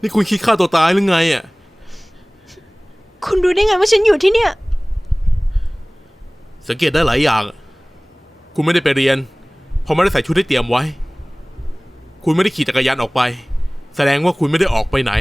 นี่คุณคิดฆ่าตัวตายหรือไงอะ คุณรู้ได้ไงว่าฉันอยู่ที่เนี่ย สังเกตได้หลายอย่าง คุณไม่ได้ไปเรียน เพราะไม่ได้ใส่ชุดที่เตรียมไว้ คุณไม่ได้ขี่จักรยานออกไป แสดงว่าคุณไม่ได้ออกไปไหน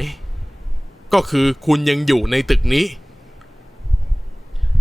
ก็คือคุณยังอยู่ในตึกนี้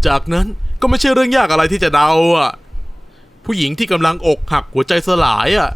จากนั้นก็ไม่ใช่เรื่องยากอะไรที่จะเดาอะ ผู้หญิงที่กำลังอกหักหัวใจสลายอะ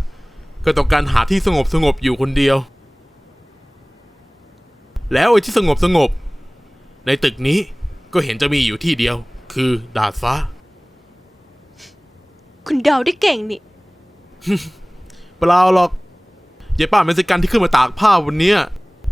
ก็ต้องการหาที่สงบสงบๆอยู่คนเดียว แล้วไอ้ที่สงบสงบๆในตึกนี้ก็เห็นจะมีอยู่ที่เดียว คือดาดฟ้า คุณเดาได้เก่งนี่ เปล่าหรอกยายป้าเม็กซิกันที่ขึ้นมาตากผ้าวันเนี้ย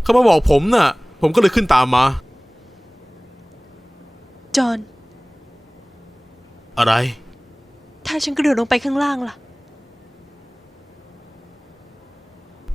เขามาบอกผมน่ะ ผมก็เลยขึ้นตามมา จอห์นอะไร ถ้าฉันกระโดดลงไปข้างล่างล่ะ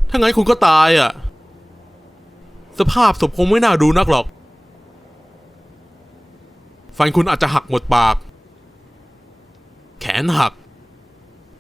ถ้างั้นคุณก็ตายอะ สภาพศพคงไม่น่าดูนักหรอก ฟันคุณอาจจะหักหมดปาก แขนหัก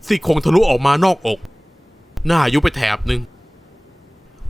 ซี่โครงทะลุออกมานอกอก หน้ายุบไปแถบหนึ่ง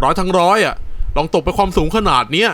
ร้อยทั้งร้อยอะ ลองตกไปความสูงขนาดเนี้ย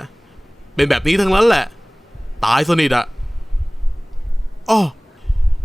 เป็นแบบนี้ทั้งนั้นแหละ ตายสนิทอะอ้อ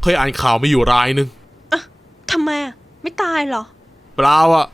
เคยอ่านข่าวมาอยู่รายหนึ่งทำไมอะไม่ตายเหรอ เปล่าอะ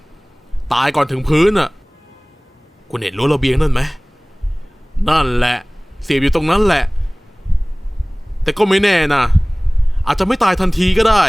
ตายก่อนถึงพื้นอะ คุณเห็นรั้วระเบียงนั่นไหม นั่นแหละ เสียบอยู่ตรงนั้นแหละ แต่ก็ไม่แน่นะ อาจจะไม่ตายทันทีก็ได้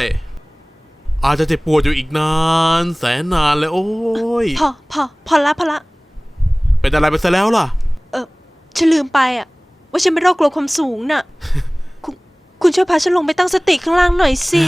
อาจจะเจ็บปวดอยู่อีกนาน แสนนานเลย โอ้ย พอพอพอละพอละ เป็นอะไรไปซะแล้วล่ะ เออฉันลืมไปอะว่าฉันเป็นโรคกลัวความสูงน่ะ คุณคุณช่วยพาฉันลงไปตั้งสติข้างล่างหน่อยสิ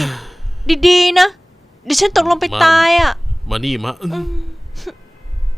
ดีๆนะเดี๋ยวฉันตกลงไปมันตายอะมานี่มาอื้อ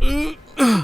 อื้อ